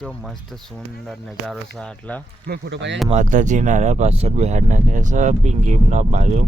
જો મસ્ત સુંદર નજારો છે આટલા. મેં ફોટો અને માતાજી નારા પાછળ બિહાર નાખ્યા છે પિંગીમના બાજુ.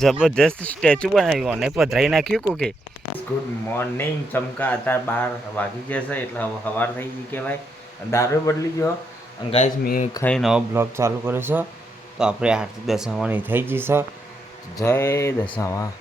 જબરજસ્ત સ્ટેચ્યુ બનાવ્યું અને પધરાઈ નાખ્યું કોકે. ગુડ મોર્નિંગ ચમકા અત્યારે બાર વાગી જશે એટલે હવે સવાર થઈ ગઈ કહેવાય. દારૂ બદલી ગયો. અને ગાઈસ મેં ખાઈ નવો બ્લોગ ચાલુ કર્યો છે. તો આપણે આરતી દશામાની થઈ ગઈ છે. જય દશામાં.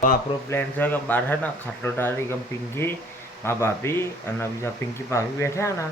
તો આપણો પ્લાન છે કે બહાર છે ને ખાટલો ટાળી કે પિંકી મા ભાભી અને બીજા પિંકી ભાભી બેઠા ને,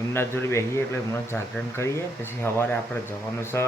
એમના જોડે બેસીએ એટલે હમણાં જાગરણ કરીએ. પછી સવારે આપણે જવાનું છે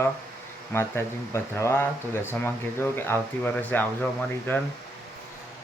માતાજીને પધરાવા. તો દશામાં કહેજો કે આવતી વર્ષે આવજો અમારી ઘર.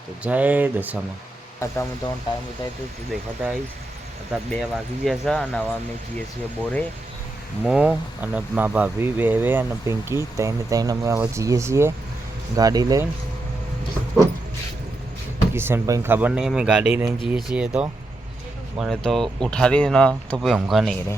તો જય દશામાં. અત્યારમાં તમને ટાઈમ બતાવી તો તું દેખાતા આવીશ. અત્યારે બે વાગી ગયા છે અને હવે અમે જઈએ છીએ બોરે. મો અને મા ભાભી, બે બે અને પિંકી, ત્રણે ત્રણ અમે હવે જઈએ છીએ ગાડી લઈને. કિશનભાઈને ખબર નહીં, અમે ગાડી લઈને જઈએ છીએ તો. મને તો ઉઠાડી ને, તો પછી ઊંઘા નહીં રહે.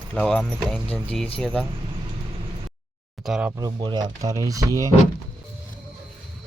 એટલે હવે અમે ત્રણ જણ જઈએ છીએ તા. ત્યારે આપણે બોલે આવતા રહીએ છીએ.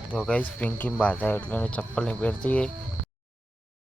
તો કઈ પિંકી બાધા એટલે એને ચપ્પલ નહીં પહેરતી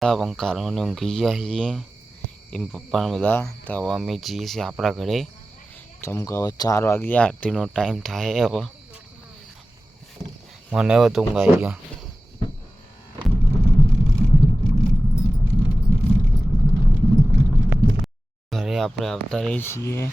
પંકારોને ઊંઘી ગયા છીએ. એમ પપ્પાને બધા. તો હવે અમે જઈએ છીએ આપણા ઘરે. ચમકો હવે ચાર વાગ્યા આરતીનો ટાઈમ થાય હવે. મને હવે તો ઊંઘ આવી ગયો. ઘરે આપણે આવતા રહીએ છીએ.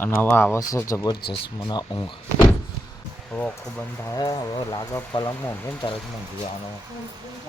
અને હવે આવશે જબરજસ્ત મને ઊંઘ. હવે આખું બંધ થાય. હવે લાગે પલંગમાં ઊંઘે ને તરત ઊંઘી જવાનો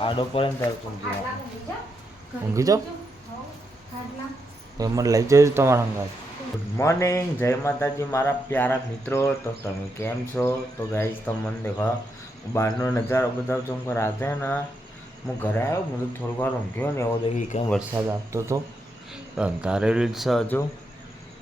આડો પડે ને તરત ઊંઘી જવાનું ઊંઘી જાઓ? મને લઈ જજો તમારા અંગાજ ગુડ મોર્નિંગ જય માતાજી, મારા પ્યારા મિત્રો. તો તમે કેમ છો? તો ગાઈઝ તમને દેખો બહારનો નજારો બતાવું છું. રાતે ને, હું ઘરે આવ્યો, મને થોડીક વાર ઊંઘ્યો ને, એવો દેખી કેમ વરસાદ આવતો હતો અંધારેલું જ છે હજુ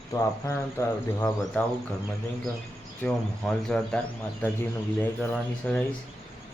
તો આપણે દેવા બતાવો ઘરમાં જઈને કેવો માહોલ છે અત્યારે માતાજીનું વિદાય કરવાની છે.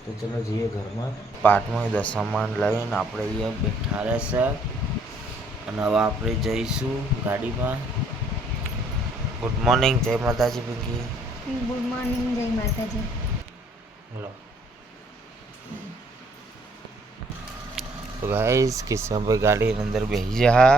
તો ચલો જઈએ ઘરમાં. પાઠમાં દશામાન લઈને આપણે અહીંયા બેઠા રહેશે. અને હવે આપણે જઈશું ગાડીમાં. ગુડ મોર્નિંગ જય માતાજી પિંકી. ગુડ મોર્નિંગ જય માતાજી. બોલો તો ગાઈસ કિશનભાઈ ગાડીની અંદર બેસી જા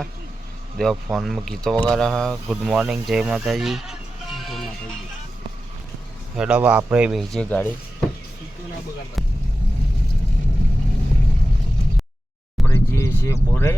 દેવા ફોનમાં ગીતો વગેરે હા ગુડ મોર્નિંગ જય માતાજી હેડો હવે આપણે જઈએ ગાડી આપણે જઈએ છીએ બોરે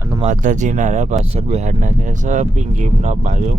અને માતાજી નારા પાછળ બેહાડ નાખ્યા છે. પિંગીમના બાજુ.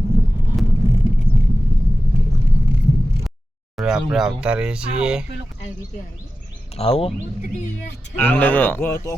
આપણે આવતા રહીએ છીએ. આવું તો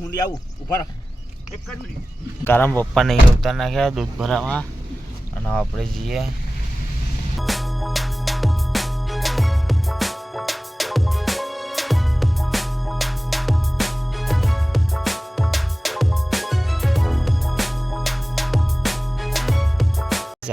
કારણ પપ્પા નહીં ઉતાર નાખ્યા, દૂધ ભરાવા. અને આપણે જઈએ.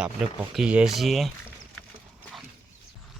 આપણે પોકી જઈએ છીએ.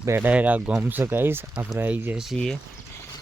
બેડાયેલા ગોમ છે આપણે આવી જઈએ છીએ.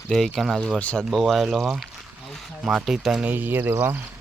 દેખાન આજ વરસાદ બહુ આવેલો હો. માટી ત્યાં નહીં જઈએ દેખો.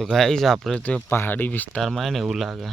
તો ગાઈઝ આપણે તો પહાડી વિસ્તારમાં ને એવું લાગે.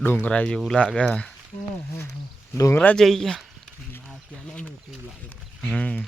ડુંગરા જેવું લાગે. ડુંગરા જઈ ગયા? હમ.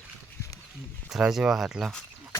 થરા જેવા આટલા.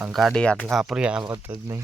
અંગાડી ગાડી આટલા આપણી આવત જ નહીં.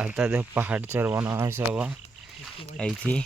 અત્યારે પહાડ ચડવાનો આવે છે હવે અહીંથી.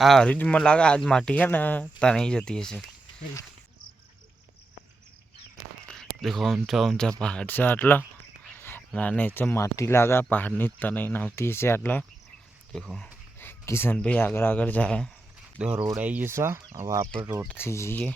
આ હરીજ મને લાગે આજ માટી છે ને, તને જતી હશે. દેખો ઊંચા ઊંચા પહાડ છે આટલા અને નીચે માટી લાગે પહાડની તનાઈને આવતી હશે આટલા દેખો કિશનભાઈ આગળ આગળ જાય દેખો રોડ આવી જશે હવે આપણે રોડથી જઈએ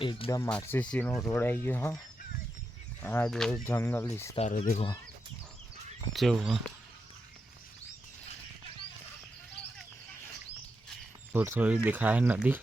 એકદમ આરસીસીનો રોડ આવી ગયો હા આ જો જંગલ વિસ્તાર है देखो જેવું થોડી થોડી દેખાય નદી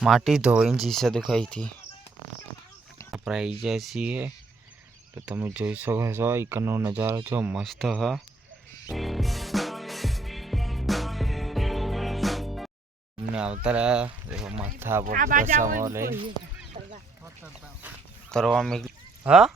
માટી ધોઈને જીસે દેખાઈ હતી આપણે આવી જાય છીએ. તો તમે જોઈ શકો છો એકનો નજારો જો મસ્ત હ. અમને આવતા રહ્યા માથા પર દશામાં લઈ. કરવા મેં હા?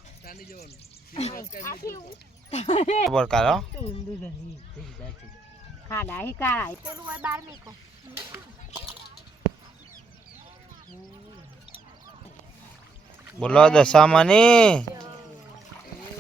ખબર કાઢો. ખાડા હી કાળા પેલું બાર મેકો. બોલો દશામાની.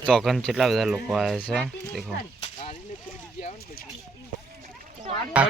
ચોકન કેટલા બધા લોકો આવ્યા છે? દેખો.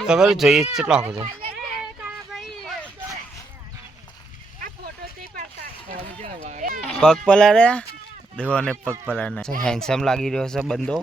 તો કરું જોઈએ કેટલો આખો છે. પગ પલાળ્યા? દેખો અને પગ પલાળના હેન્ડસમ લાગી રહ્યો છે બંદો.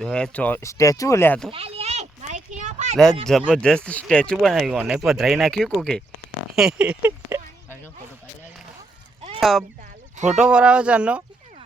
એ સ્ટેચ્યુ લ્યા તો. લે જબરજસ્ત સ્ટેચ્યુ બનાવ્યું અને પધરાઈ નાખ્યું કોકે. ફોટો પડાવો છે આનો?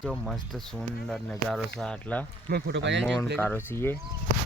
જો મસ્ત સુંદર નજારો છે આટલા. ફોટો મોન કારો છીએ.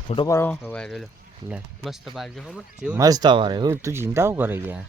ફોટો પાડો. લે. મસ્ત પાડજો મસ્ત. વારે હું તું ચિંતા કરે યાર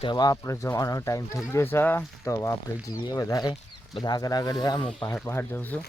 તો હવે આપણે જવાનો ટાઈમ થઈ ગયો છે. તો હવે આપણે જઈએ બધાએ. બધા આગળ આગળ જાય. હું પહાડ પહાડ જાઉં છું.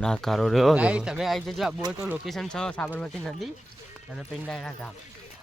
ના કારો રહ્યો ગાઈસ તમે આવી જજો. આ બોલ તો લોકેશન છે સાબરમતી નદી અને પિંડાયના ગામ.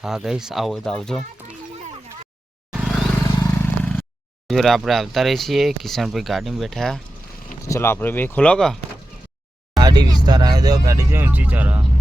હા ગઈશ આવો તો આવજો. જોરે આપણે આવતા રહીએ છીએ કિશનભાઈ ગાડીમાં બેઠા. ચલો આપણે બે ખોલો કા? ગાડી વિસ્તાર આવ્યો તો ગાડી છે ઊંચી ચાલો આપણે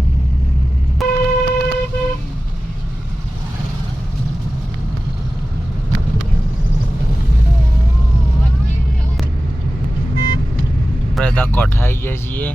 ત્યાં કોઠાઈ ગયા છીએ.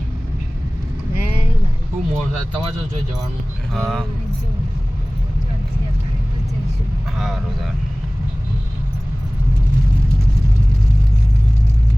ખૂબ મોડ થાય. તમારે જો જવાનું? હા. સારું ચાલ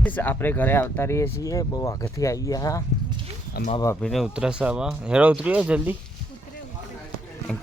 આપણે ઘરે આવતા રહીએ છીએ. બહુ આગળથી આવી ગયા અમારા ભાભીને ઉતરશે હવે હેરો ઉતરીએ જલ્દી.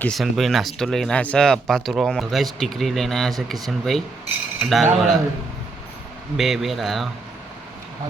કિશનભાઈ નાસ્તો લઈને આવ્યા છે અપ્પા તોરવામાં ગઈ ટીકરી લઈને આવ્યા છે કિશનભાઈ. દાળવાળા બે બે લાયા.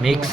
મિક્સ.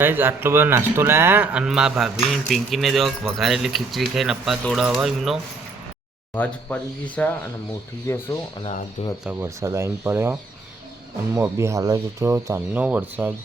ગાઈઝ આટલો બધો નાસ્તો લાયા અને મા ભાભી પિંકીને જો વઘારેલી ખીચડી ખાઈને અપ્પા તોડાવવા એમનો. ભજ પડી ગઈ છે અને મોટી જશો અને આ જો હતા વરસાદ આવીને પડ્યો. અને મોબી હાલત થયો ચાંદનો વરસાદ.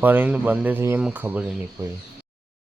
પડીને બંધ થઈ એમ ખબર નહીં પડી.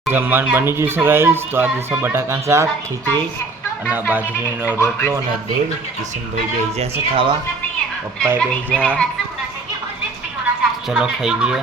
જમવાનું બની ગયું છે તો આ દિવસે બટાકા શાક, ખીચડી અને આ બાજરીનો રોટલો અને દેડ કિશનભાઈ બેસી જશે ખાવા. પપ્પાએ બેસી જા ચલો ખાઈ લઈએ.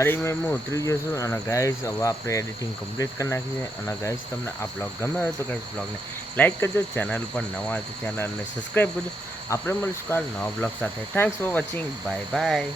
ગાડીમાં હું ઉતરી ગયો છું અને ગાઈઝ હવે આપણે એડિટિંગ કમ્પ્લીટ કરી નાખીએ અને ગાઈઝ તમને આ બ્લોગ ગમે હોય તો ગાઈઝ બ્લોગને લાઈક કરજો ચેનલ પર નવા હોય ચેનલને સબસ્ક્રાઈબ કરજો. આપણે મળીશું કાલ નવા બ્લોગ સાથે. Thanks for watching bye bye